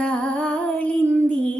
കാളിന്തി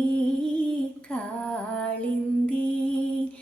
കാളിന്തി.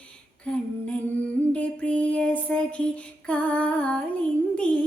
കണ്ണന്റെ പ്രിയ സഖി കാളിന്തി.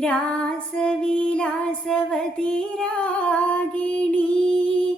രാസവിലാസവതിരാഗിണി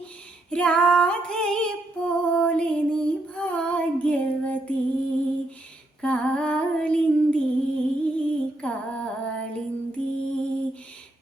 രാധയെപ്പോലെ നീ ഭാഗ്യവതി. കാളിന്തി കാളിന്തി.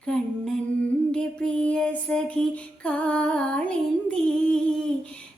കണ്ണന്റെ പ്രിയ സഖി കാളിന്തി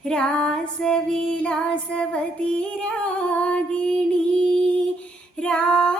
രാസവിലാസവതിരാഗിണി രാധയെപ്പോലെ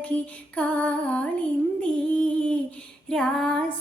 സഖി കാളിന്തി രാസവിലാസവതിരാഗിണി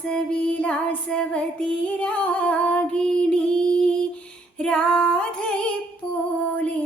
രാധയെപ്പോലെ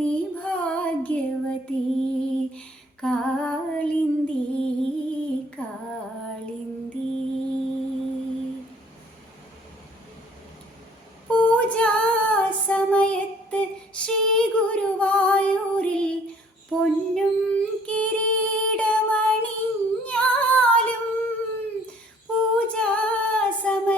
നീ ഭാഗ്യവതി. കാളിന്തി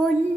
പൊന്നും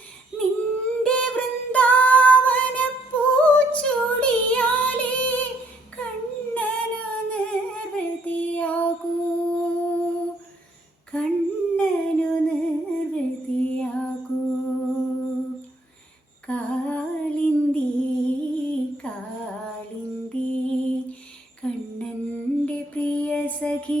സഖി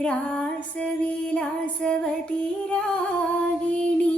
രാസവിലാസവതി രാഗിണി.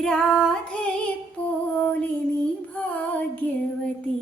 രാധയെപ്പോലെ നീ ഭാഗ്യവതി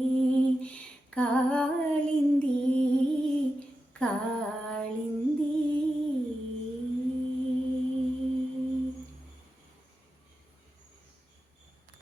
കാളിന്തി കാ